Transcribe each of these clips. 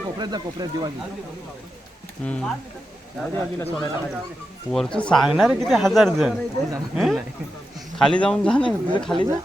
कोपऱ्यात जा कोपऱ्यात दिवाळी वरतून सांगणार किती हजार जण? खाली जाऊन जा ना तिथे खाली जा.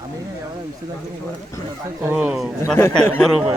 हो बरोबर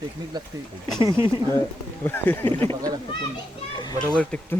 टेक्निक लागते बरोबर. टिकतो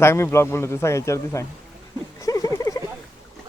सांग मी ब्लॉग बोलतो सांग याच्यावरती सांग नको हे ओरडू नका आता.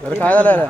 अरे काय झालं रे?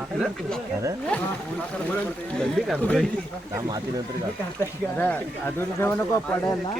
अजून ठेवू नको पडेल ना.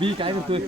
बी काय करतोय?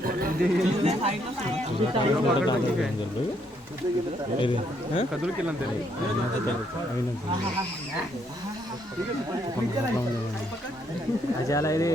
त्याने रे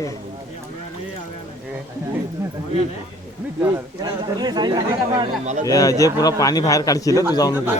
अजय पुरा पाणी बाहेर काढशील तू जाऊ नको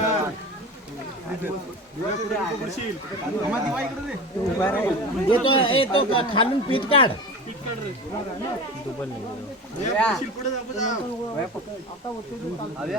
खालून पीठ काढ.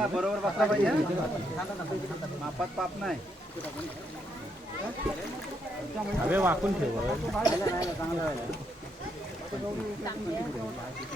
बरोबर बसला पाहिजे? मापात पाप नाही अरे वाकून ठेव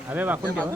अरे वाकून ठेव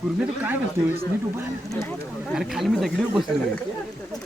पूर्ण तू काय करतोयस नीट उभा राहा. अरे खाली मी दगडी बसलोय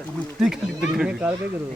नुसती खाली दगडी काल काय करू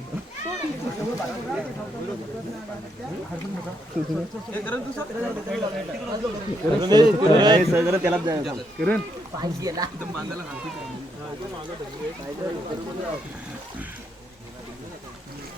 करण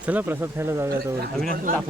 चला प्रसाद खायला जाऊया आता